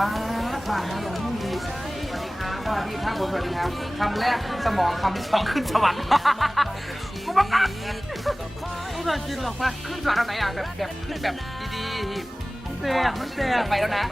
ป้าบ้านะหลวงพ่อมีสวัสดีครับสวัสดีครับผมสวัสดีครับคำแรกขึ้นสมองคำที่สองขึ้นสวรรค์กูประกาศไม่เคยกินหรอกปะขึ้นสวรรค์ทางไหนอะแบบแบบขึ้นแบบดีๆที่มันแสบมันแสบไปแล้วนะ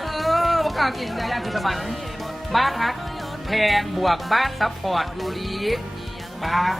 เออประกาศกินยาย่าขึ้นสวรรค์บ้านฮักแพงบวกบ้านซัพพอร์ตยูรีบ้าน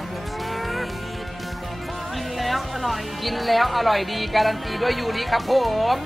กินแล้วอร่อย กินแล้วอร่อยดีการันตีด้วยยูริครับผม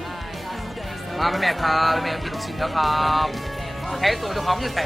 มาเป็นแม่ครับเป็นแม่กินลูกชิ้นแล้วครับใช้ตัวเจ้าของมันจะใส่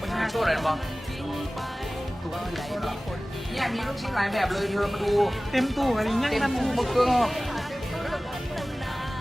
มันจะช่วยอะไรบ้างเนี่ยมีลูกชิ้นหลายแบบเลยเธอมาดูเต็มตู้อะไรยังเต็มนั่นคู่เบอร์เกอร์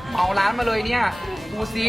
เหมาร้านมาเลยเนี่ยดูสิ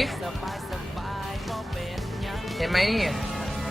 เห็นไหมนี่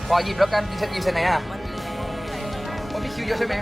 ขอหยิบแล้วกันดิฉันหยิบเสนไหนอะว่าพี่คิวเยอะใช่ไหม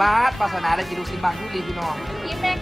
บาสปรารถนาได้กินลูกชิ้นบางยุรีพี่น้อง พี่แม่